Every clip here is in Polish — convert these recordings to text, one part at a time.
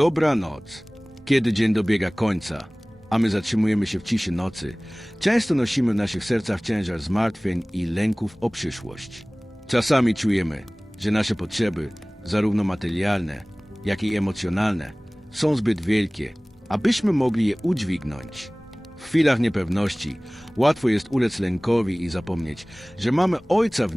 Dobranoc. Kiedy dzień dobiega końca, a my zatrzymujemy się w ciszy nocy, często nosimy w naszych sercach ciężar zmartwień i lęków o przyszłość. Czasami czujemy, że nasze potrzeby, zarówno materialne, jak i emocjonalne, są zbyt wielkie, abyśmy mogli je udźwignąć. W chwilach niepewności łatwo jest ulec lękowi i zapomnieć, że mamy Ojca w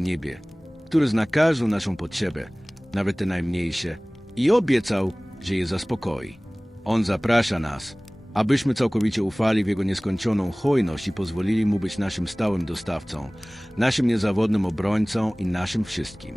niebie, który zna każdą naszą potrzebę, nawet te najmniejsze, i obiecał, że je zaspokoi. On zaprasza nas, abyśmy całkowicie ufali w Jego nieskończoną hojność i pozwolili Mu być naszym stałym dostawcą, naszym niezawodnym obrońcą i naszym wszystkim.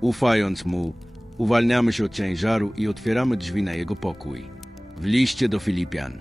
Ufając Mu, uwalniamy się od ciężaru i otwieramy drzwi na Jego pokój. W liście do Filipian,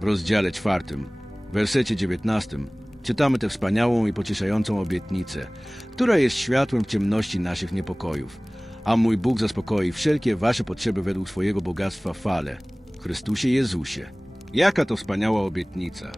w rozdziale czwartym, wersecie dziewiętnastym, czytamy tę wspaniałą i pocieszającą obietnicę, która jest światłem w ciemności naszych niepokojów. A mój Bóg zaspokoi wszelkie wasze potrzeby według swojego bogactwa fale, Chrystusie Jezusie. Jaka to wspaniała obietnica!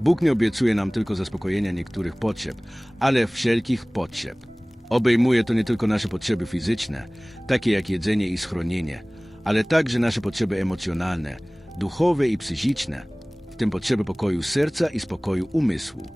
Bóg nie obiecuje nam tylko zaspokojenia niektórych potrzeb, ale wszelkich potrzeb. Obejmuje to nie tylko nasze potrzeby fizyczne, takie jak jedzenie i schronienie, ale także nasze potrzeby emocjonalne, duchowe i psychiczne, w tym potrzeby pokoju serca i spokoju umysłu.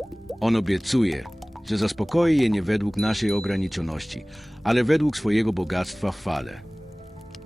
On obiecuje, że zaspokoi je nie według naszej ograniczoności, ale według swojego bogactwa w fale.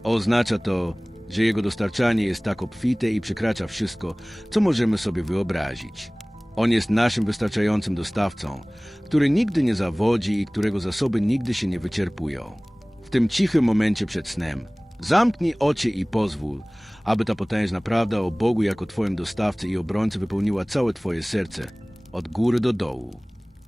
Oznacza to, że jego dostarczanie jest tak obfite i przekracza wszystko, co możemy sobie wyobrazić. On jest naszym wystarczającym dostawcą, który nigdy nie zawodzi i którego zasoby nigdy się nie wyczerpują. W tym cichym momencie przed snem zamknij oczy i pozwól, aby ta potężna prawda o Bogu jako Twoim dostawcy i obrońcy wypełniła całe Twoje serce, od góry do dołu.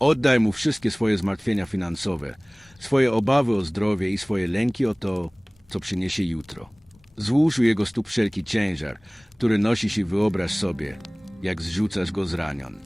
Oddaj Mu wszystkie swoje zmartwienia finansowe, swoje obawy o zdrowie i swoje lęki o to, co przyniesie jutro. Złóż u Jego stóp wszelki ciężar, który nosisz i wyobraź sobie, jak zrzucasz go z ramion.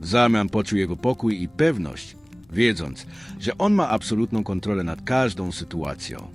W zamian poczuj Jego pokój i pewność, wiedząc, że On ma absolutną kontrolę nad każdą sytuacją.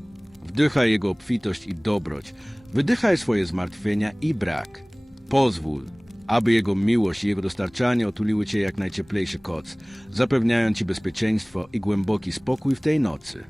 Wdychaj Jego obfitość i dobroć, wydychaj swoje zmartwienia i brak. Pozwól, aby Jego miłość i Jego dostarczanie otuliły Cię jak najcieplejszy koc, zapewniając Ci bezpieczeństwo i głęboki spokój w tej nocy.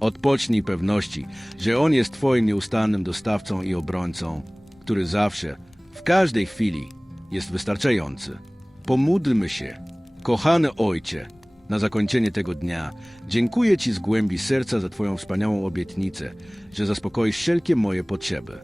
Odpocznij pewności, że On jest Twoim nieustannym dostawcą i obrońcą, który zawsze, w każdej chwili jest wystarczający. Pomódlmy się. Kochany Ojcze, na zakończenie tego dnia dziękuję Ci z głębi serca za Twoją wspaniałą obietnicę, że zaspokoisz wszelkie moje potrzeby.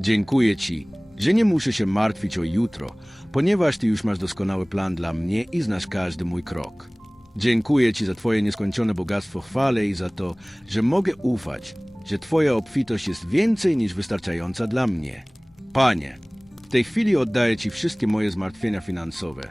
Dziękuję Ci, że nie muszę się martwić o jutro, ponieważ Ty już masz doskonały plan dla mnie i znasz każdy mój krok. Dziękuję Ci za Twoje nieskończone bogactwo chwale i za to, że mogę ufać, że Twoja obfitość jest więcej niż wystarczająca dla mnie. Panie, w tej chwili oddaję Ci wszystkie moje zmartwienia finansowe,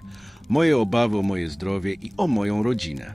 moje obawy o moje zdrowie i o moją rodzinę.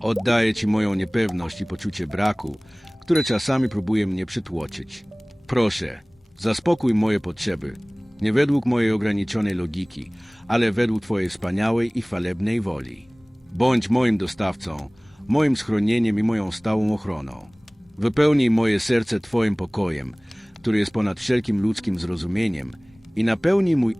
Oddaję Ci moją niepewność i poczucie braku, które czasami próbuje mnie przytłoczyć. Proszę, zaspokój moje potrzeby, nie według mojej ograniczonej logiki, ale według Twojej wspaniałej i chwalebnej woli. Bądź moim dostawcą, moim schronieniem i moją stałą ochroną. Wypełnij moje serce Twoim pokojem, który jest ponad wszelkim ludzkim zrozumieniem i napełnij mój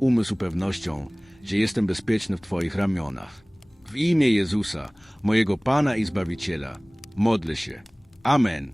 umysł pewnością, że jestem bezpieczny w Twoich ramionach. W imię Jezusa, mojego Pana i Zbawiciela, modlę się. Amen.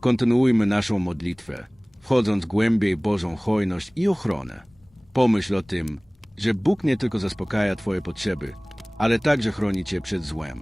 Kontynuujmy naszą modlitwę, wchodząc głębiej Bożą hojność i ochronę. Pomyśl o tym, że Bóg nie tylko zaspokaja Twoje potrzeby, ale także chroni Cię przed złem.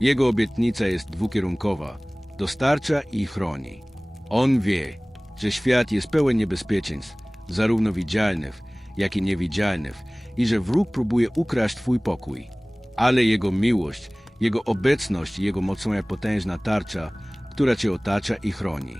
Jego obietnica jest dwukierunkowa, dostarcza i chroni. On wie, że świat jest pełen niebezpieczeństw, zarówno widzialnych, jak i niewidzialnych, i że wróg próbuje ukraść Twój pokój. Ale Jego miłość, Jego obecność i Jego moc są jak potężna tarcza, która Cię otacza i chroni.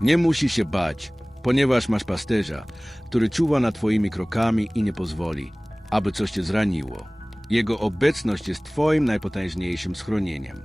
Nie musisz się bać, ponieważ masz pasterza, który czuwa nad Twoimi krokami i nie pozwoli, aby coś Cię zraniło. Jego obecność jest Twoim najpotężniejszym schronieniem.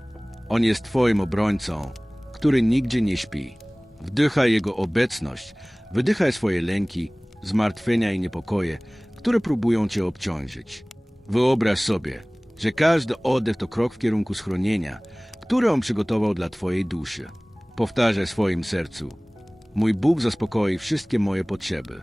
On jest Twoim obrońcą, który nigdzie nie śpi. Wdychaj Jego obecność, wydychaj swoje lęki, zmartwienia i niepokoje, które próbują Cię obciążyć. Wyobraź sobie, że każdy oddech to krok w kierunku schronienia, który On przygotował dla Twojej duszy. Powtarzaj swoim sercu. Mój Bóg zaspokoi wszystkie moje potrzeby.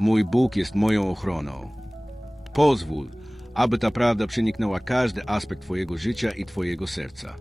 Mój Bóg jest moją ochroną. Pozwól, aby ta prawda przeniknęła każdy aspekt Twojego życia i Twojego serca.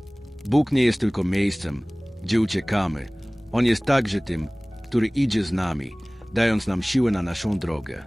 Bóg nie jest tylko miejscem, gdzie uciekamy. On jest także tym, który idzie z nami, dając nam siłę na naszą drogę.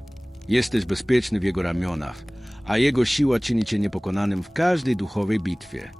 Jesteś bezpieczny w Jego ramionach, a Jego siła czyni Cię niepokonanym w każdej duchowej bitwie.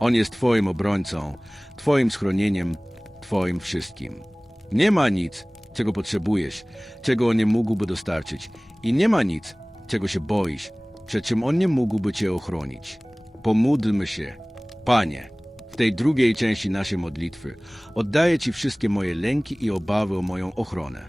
On jest Twoim obrońcą, Twoim schronieniem, Twoim wszystkim. Nie ma nic, czego potrzebujesz, czego On nie mógłby dostarczyć i nie ma nic, czego się boisz, przed czym On nie mógłby Cię ochronić. Pomódlmy się. Panie, w tej drugiej części naszej modlitwy oddaję Ci wszystkie moje lęki i obawy o moją ochronę.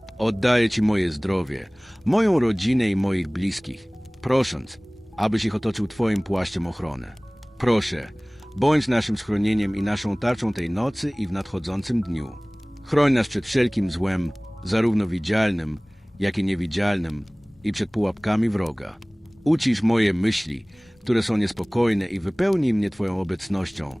Oddaję Ci moje zdrowie, moją rodzinę i moich bliskich, prosząc, abyś ich otoczył Twoim płaszczem ochrony. Proszę, bądź naszym schronieniem i naszą tarczą tej nocy i w nadchodzącym dniu. Chroń nas przed wszelkim złem, zarówno widzialnym, jak i niewidzialnym, i przed pułapkami wroga. Ucisz moje myśli, które są niespokojne i wypełnij mnie Twoją obecnością,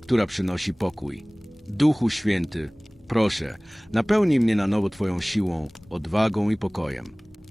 która przynosi pokój. Duchu Święty, proszę, napełnij mnie na nowo Twoją siłą, odwagą i pokojem.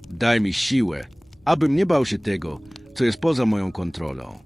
Daj mi siłę, abym nie bał się tego, co jest poza moją kontrolą.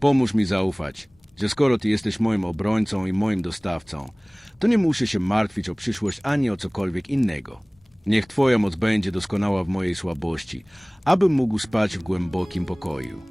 Pomóż mi zaufać, że skoro Ty jesteś moim obrońcą i moim dostawcą, to nie muszę się martwić o przyszłość ani o cokolwiek innego. Niech Twoja moc będzie doskonała w mojej słabości, abym mógł spać w głębokim pokoju.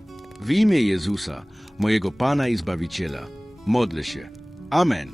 W imię Jezusa, mojego Pana i Zbawiciela, modlę się. Amen.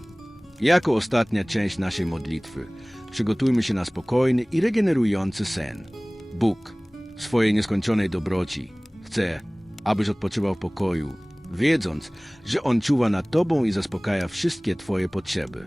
Jako ostatnia część naszej modlitwy, przygotujmy się na spokojny i regenerujący sen. Bóg, swojej nieskończonej dobroci, chce, abyś odpoczywał w pokoju, wiedząc, że On czuwa nad Tobą i zaspokaja wszystkie Twoje potrzeby.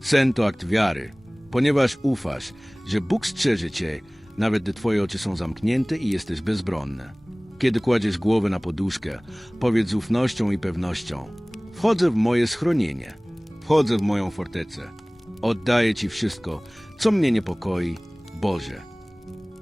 Sen to akt wiary, ponieważ ufasz, że Bóg strzeże Cię, nawet gdy Twoje oczy są zamknięte i jesteś bezbronny. Kiedy kładziesz głowę na poduszkę, powiedz z ufnością i pewnością: Wchodzę w moje schronienie, wchodzę w moją fortecę. Oddaję Ci wszystko, co mnie niepokoi, Boże.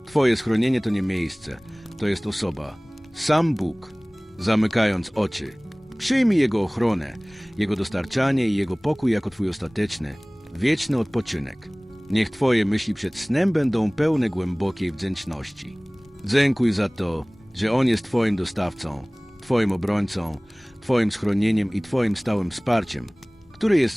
Twoje schronienie to nie miejsce, to jest osoba, sam Bóg. Zamykając oczy, przyjmij Jego ochronę, Jego dostarczanie i Jego pokój jako Twój ostateczny, wieczny odpoczynek. Niech Twoje myśli przed snem będą pełne głębokiej wdzięczności. Dziękuj za to, że On jest Twoim dostawcą, Twoim obrońcą, Twoim schronieniem i Twoim stałym wsparciem, które jest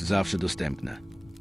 zawsze dostępne.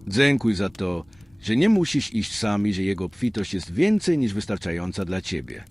Dziękuj za to, że nie musisz iść sam i że Jego obfitość jest więcej niż wystarczająca dla Ciebie.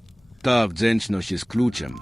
Ta wdzięczność jest kluczem,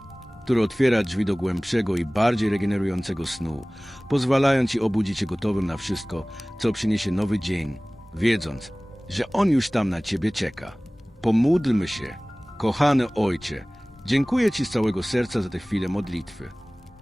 który otwiera drzwi do głębszego i bardziej regenerującego snu, pozwalając Ci obudzić się gotowym na wszystko, co przyniesie nowy dzień, wiedząc, że On już tam na Ciebie czeka. Pomódlmy się. Kochany Ojcze, dziękuję Ci z całego serca za tę chwilę modlitwy.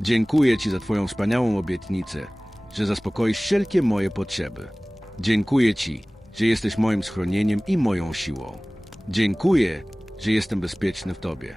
Dziękuję Ci za Twoją wspaniałą obietnicę, że zaspokoisz wszelkie moje potrzeby. Dziękuję Ci, że jesteś moim schronieniem i moją siłą. Dziękuję, że jestem bezpieczny w Tobie.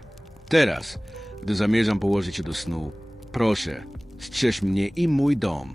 Teraz, gdy zamierzam położyć się do snu, proszę, strzeż mnie i mój dom.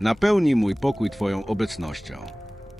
Napełnij mój pokój Twoją obecnością.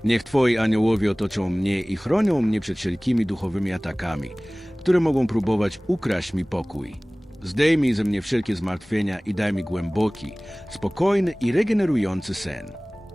Niech Twoi aniołowie otoczą mnie i chronią mnie przed wszelkimi duchowymi atakami, które mogą próbować ukraść mi pokój. Zdejmij ze mnie wszelkie zmartwienia i daj mi głęboki, spokojny i regenerujący sen.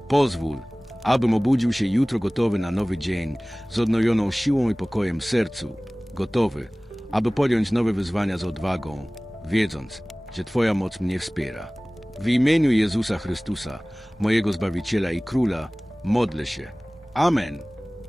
Pozwól, abym obudził się jutro gotowy na nowy dzień, z odnowioną siłą i pokojem sercu, gotowy, aby podjąć nowe wyzwania z odwagą, wiedząc, że Twoja moc mnie wspiera. W imieniu Jezusa Chrystusa, mojego Zbawiciela i Króla, modlę się. Amen.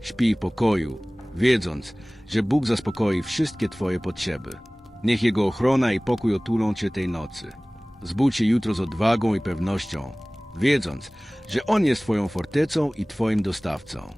Śpij w pokoju, wiedząc, że Bóg zaspokoi wszystkie Twoje potrzeby. Niech Jego ochrona i pokój otulą Cię tej nocy. Zbudź się jutro z odwagą i pewnością, wiedząc, że On jest Twoją fortecą i Twoim dostawcą.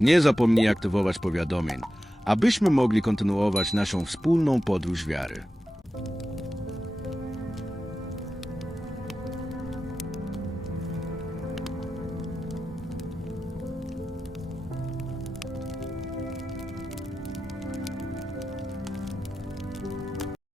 Nie zapomnij aktywować powiadomień, abyśmy mogli kontynuować naszą wspólną podróż wiary.